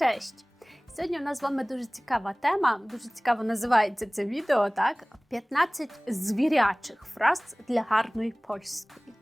Cześć! Сьогодні у нас з вами дуже цікава тема, дуже цікаво називається це відео, так? 15 звірячих фраз для гарної польської.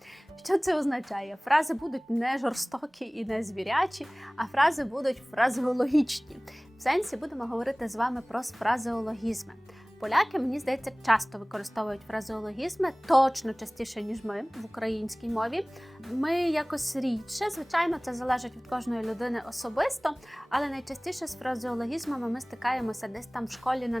Що це означає? Фрази будуть не жорстокі і не звірячі, а фрази будуть фразеологічні. В сенсі будемо говорити з вами про фразеологізми. Поляки, мені здається, часто використовують фразеологізми, точно частіше, ніж ми в українській мові. Ми якось рідше, звичайно, це залежить від кожної людини особисто, але найчастіше з фразеологізмами ми стикаємося десь там в школі на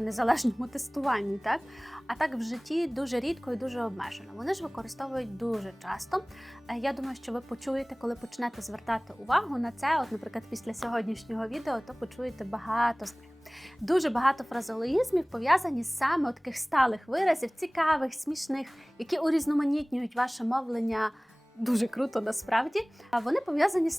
незалежному тестуванні. Так? А так в житті дуже рідко і дуже обмежено. Вони ж використовують дуже часто. Е, Я думаю, що ви почуєте, коли почнете звертати увагу на це. От, наприклад, після сьогоднішнього відео, то почуєте багато з них. Дуже багато фразеологізмів пов'язані саме от таких сталих виразів, цікавих, смішних, які урізноманітнюють ваше мовлення. Дуже круто насправді. Вони пов'язані з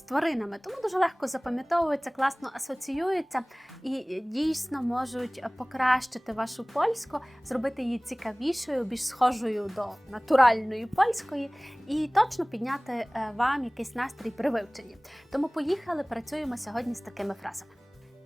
тваринами, тому дуже легко запам'ятовуються, класно асоціюються і дійсно можуть покращити вашу польську, зробити її цікавішою, більш схожою до натуральної польської, і точно підняти е, вам якийсь настрій при вивченні. Тому поїхали, працюємо сьогодні з такими фразами.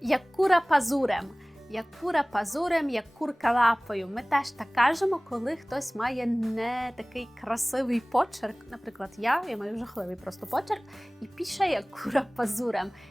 Як кура пазурем. Як кура пазурем, як курка лапою. Ми теж так кажемо, коли хтось має не такий красивий почерк. Наприклад, я, я маю жахливий просто почерк, і пише як кура.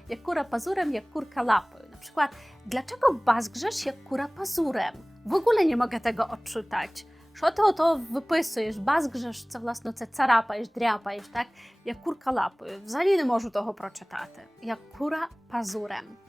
Jak kura pazurem, jak kurka lapою. Na przykład, dlaczego bazgrzesz jak kura pazurem? W ogóle nie mogę tego odczytać. Що ти ото виписуєш, базгжеш, це власне це царапаєш, дряпаєш, так? Як курка лапою. Взагалі не можу того прочитати. Як кура пазурем.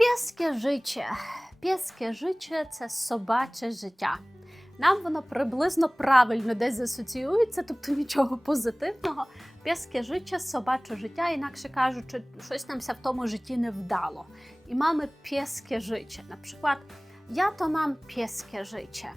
Пєске життя. Пєске життя це собаче життя. Нам воно приблизно правильно десь засоціюється, тобто нічого позитивного. Пєске життя, собаче життя, інакше кажучи, щось намся в тому житті не вдало. І pieskie życie. Na przykład, ja to mam pieskie życie.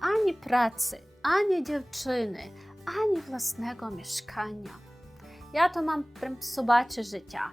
Ani pracy, ani dziewczyny, ani własnego mieszkania. Ja to mam prям собаче життя.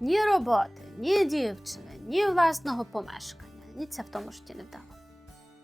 Ні роботи, ні дівчини, ні власного помешкання. Ніц в тому житті не вдало.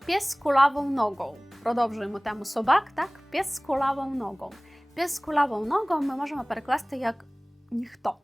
Pies z kulawą nogą. Продовжуємо тему собак, так? Pies z kulawą nogą. Pies z kulawą nogą ми можемо перекласти як ніхто.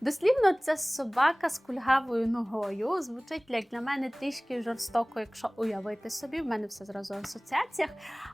Дослівно, це собака з кульгавою ногою. Звучить як для мене трішки жорстоко, якщо уявити собі. В мене все зразу в асоціаціях,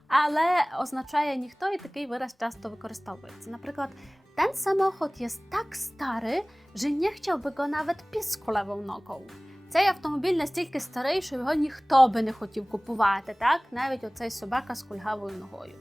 але означає ніхто, і такий вираз часто використовується. Наприклад, ten samochód jest tak stary, że nie chciałby go nawet z kulawą nogą. Цей автомобіль настільки старий, що його ніхто би не хотів купувати, так? Навіть оцей собака з кульгавою ногою.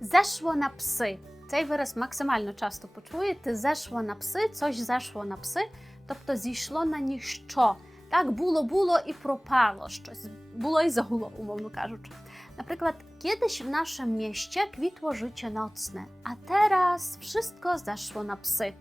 Зешло на пси. Цей вираз максимально часто почуєте. Зешло на пси, coś зешло на пси, тобто зійшло на ніщо. Так, було, було і пропало щось. Було і загуло, умовно кажучи. Наприклад, kiedyś w naszym mieście kwitło życie nocne, a teraz wszystko zeszło na psy.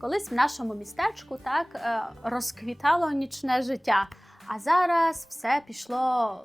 Колись в нашому містечку так е, розквітало нічне життя, а зараз все пішло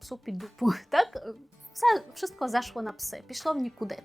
псу під дупу. Так? Все wszystko зайшло на пси, пішло в нікуди.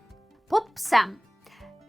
Под псем.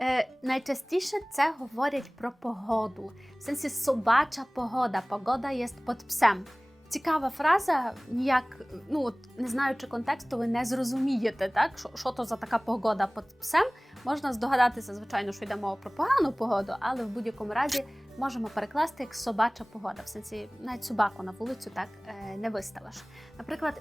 Е, найчастіше це говорять про погоду. В сенсі собача погода. Погода є під псем. Цікава фраза, ніяк, ну от не знаючи контексту, ви не зрозумієте, так? Що, що то за така погода під псем. Можна здогадатися, звичайно, що йде мова про погану погоду, але в будь-якому разі можемо перекласти як собача погода. В сенсі навіть собаку на вулицю так е, не виставиш. Наприклад,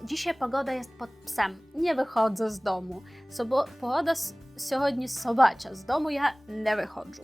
dzisiaj погода є під псем. Не виходжу з дому. Собо... Погода сьогодні собача. З дому я не виходжу.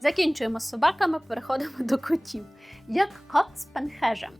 Закінчуємо з собаками, переходимо до котів. Як кот з пенхежем.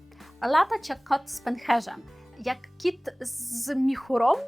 Latać як кот з пенхежем. Як кіт з міхуром.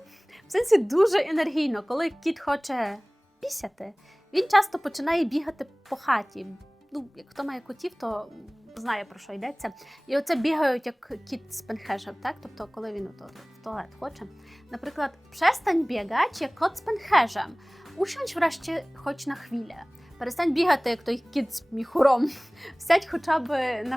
В сенсі дуже енергійно, коли кіт хоче пісяти, він часто починає бігати по хаті. Ну, як хто має котів, то знає про що йдеться. І оце бігають як кіт з пенхежем, так? Тобто, коли він в туалет хоче. Наприклад, przestań biegać jak kot z pęcherzem. Usiądź wreszcie choć na chwilę. Перестань бігати, як той кіт з міхуром. Сядь хоча б на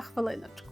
хвилиночку.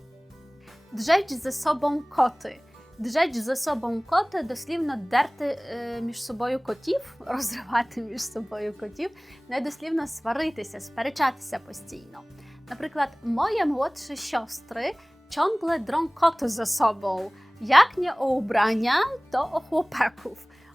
Drzeć ze sobą koty. Drzeć ze sobą koty, дослівно дерти е, між собою котів, розривати між собою котів, недослівно сваритися, сперечатися постійно. Наприклад, moje młodsze siostry ciągle drą koty ze sobą. Jak nie o ubrania, to o.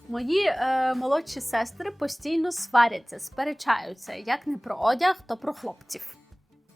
Мої е, молодші сестри постійно сваряться, сперечаються. Як не про одяг, то про хлопців.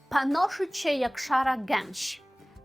Паношить ще як шара генщ.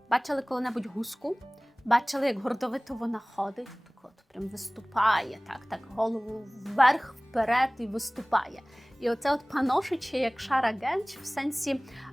Бачили коли-небудь гуску? Бачили, як гордовито вона ходить? Так от прям виступає, так, так, голову вверх, вперед і виступає. І оце от паношить ще як шара генщ в сенсі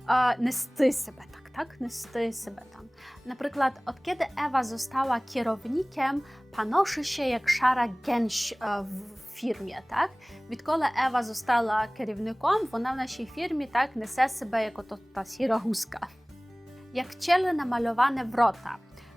е, нести себе, так, так, нести себе там. Наприклад, от Ewa została kierownikiem, panoszy się jak szara gęś е, в фірмі, так? Відколи Ева została керівником, вона в нашій фірмі так несе себе як ото та сіра гуска. Як челе намальоване врота.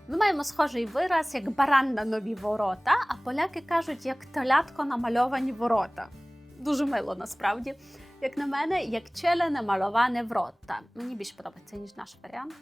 Ми маємо схожий вираз як баран на нові ворота, а поляки кажуть, як телятко намальовані ворота. Дуже мило насправді. Як на мене, як челе намальоване врота. Мені більше подобається, ніж наш варіант.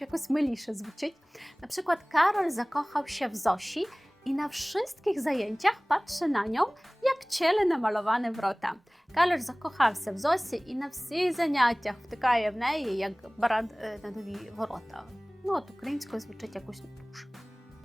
Якось миліше звучить. Na przykład Karol zakochał się w Zosi i na wszystkich zajęciach patrzy na nią, jak ciele namalowane wrota. Karol закохався в Зосі і на всіх заняттях втикає в неї, як баран е, на нові ворота. Ну, от українською звучить якось не дуже.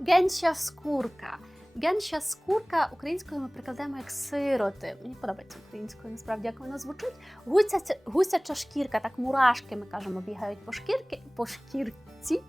Генща скурка. Генща скурка українською ми прикладаємо як сироти. Мені подобається українською, насправді, як воно звучить. Гусяча, гусяча шкірка, так мурашки, ми кажемо, бігають по шкірки, по шкірці,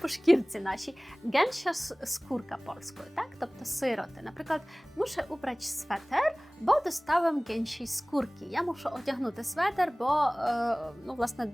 по шкірці нашій. Генща с- скурka polskою, так? Тобто сироти. Наприклад, muszę ubrać sweter, bo dostałem gęsiej skórki. Я мушу одягнути светер, бо е, ну, власне,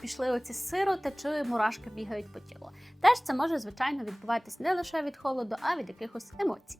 пішли оці сироти чи мурашки бігають по тілу. Теж це може, звичайно, відбуватись не лише від холоду, а від якихось емоцій.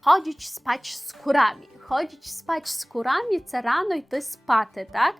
Ходіть спать з курами. Ходіть спать з курами це рано йти спати, так?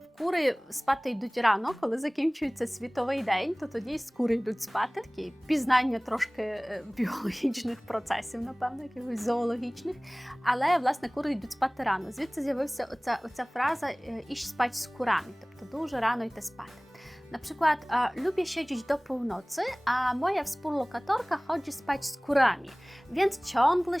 Кури спати йдуть рано, коли закінчується світовий день, то тоді й кури йдуть спати. Такі пізнання трошки е, біологічних процесів, напевно, якихось зоологічних. Але власне кури йдуть спати рано. Звідси з'явився оця, оця фраза е, іść спать з курами, тобто дуже rano йти спати. Na przykład e, lubię siedzieć do północy, a moja współlokatorka chodzi spać z kurami, więc ciągle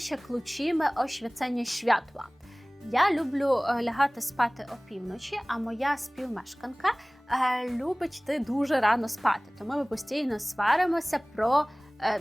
się kłócimy o świecenie światła. Я люблю е, лягати спати опівночі, а моя співмешканка е, любить йти дуже рано спати. Тому ми постійно сваримося про е,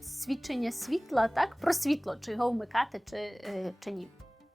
свідчення світла, так? про світло, чи його вмикати, чи, е, чи ні.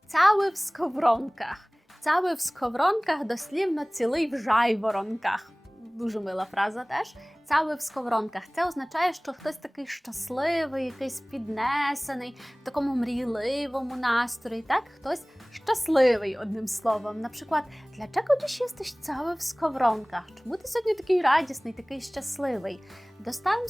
Cały в сковоронках. Cały в сковоронках дослівно цілий в жайворонках. Дуже мила фраза теж. Cały в сковоронках. Це означає, що хтось такий щасливий, якийсь піднесений, в такому мрійливому настрої, так? Хтось щасливий, одним словом. Наприклад, dlaczego dziś jesteś cały w skowronkach? Czemu ty сьогодні такий радісний, такий щасливий? Dostałem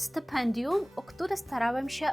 stypendium, o które starałem się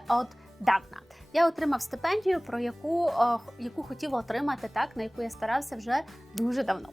dawna. Я отримав стипендію, про яку, о, яку хотів отримати, так, на яку я старався вже дуже давно.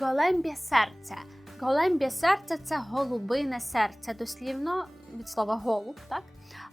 Голембє серце. Голембє серце це голубине серце, дослівно від слова голуб, так?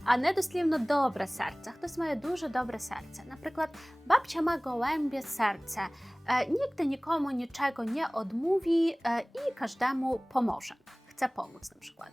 А не дослівно добре серце. Хтось має дуже добре серце. Наприклад, babcia ma gołębie serce. E, nigdy nikomu niczego nie odmówi e, i każdemu pomoże. Chce pomóc na przykład.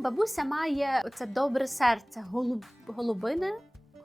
Бабуся має це добре серце, голуб, голубине,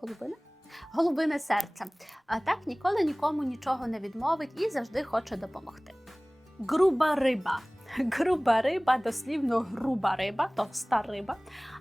голубине? Голубине серце. А так ніколи нікому нічого не відмовить і завжди хоче допомогти. Груба риба. Груба риба, дослівно груба риба, товста риба,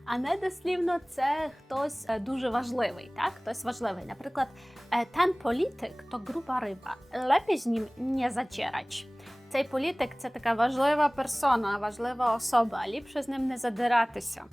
а не дослівно це хтось е, дуже важливий, так? Хтось важливий. Наприклад, е, ten політик то груба риба. Лепі з ним не зачерать. Цей політик це така важлива персона, важлива особа. Ліпше з ним не задиратися.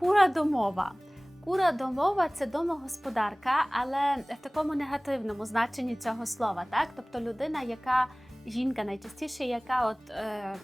Кура домова. Кура домова це домогосподарка, але в такому негативному значенні цього слова, так? Тобто людина, яка жінка найчастіше, яка от е,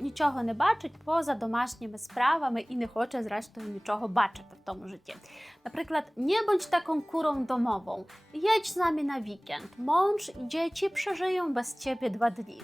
нічого не бачить поза домашніми справами і не хоче, зрештою, нічого бачити в тому житті. Наприклад, nie bądź taką kurą domową. Jedź z nami na weekend. Mąż i dzieci przeżyją bez ciebie dwa dni.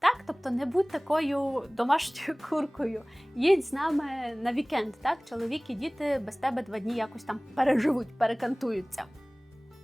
Так, тобто не будь такою домашньою куркою. Їдь з нами на вікенд, так? Чоловік і діти без тебе два дні якось там переживуть, перекантуються.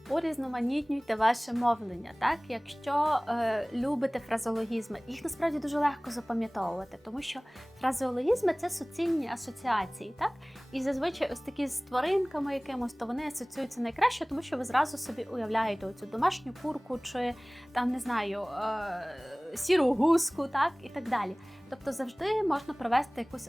Урізноманітнюйте ваше мовлення, так? Якщо е, любите фразеологізми, їх насправді дуже легко запам'ятовувати, тому що фразеологізми це суцільні асоціації, так? І зазвичай ось такі з тваринками якимось, то вони асоціюються найкраще, тому що ви зразу собі уявляєте оцю домашню курку чи там не знаю е, сіру гуску, так і так далі. Тобто завжди можна провести якусь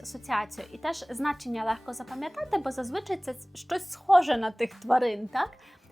асоціацію, і теж значення легко запам'ятати, бо зазвичай це щось схоже на тих тварин, так?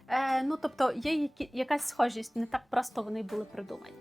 Е, ну, тобто є які, якась схожість, не так просто вони були придумані.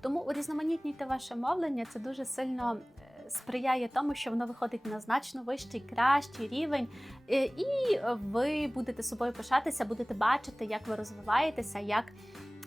Тому урізноманітнюйте ваше мовлення, це дуже сильно е, сприяє тому, що воно виходить на значно вищий, кращий рівень, е, і ви будете собою пишатися, будете бачити, як ви розвиваєтеся, як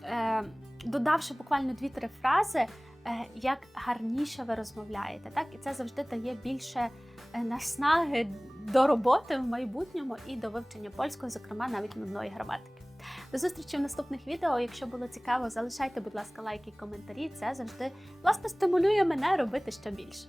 е, додавши буквально дві-три фрази, як гарніше ви розмовляєте. Так? І це завжди дає більше наснаги до роботи в майбутньому і до вивчення польської, зокрема навіть нудної граматики. До зустрічі в наступних відео. Якщо було цікаво, залишайте, будь ласка, лайки і коментарі. Це завжди власне стимулює мене робити ще більше.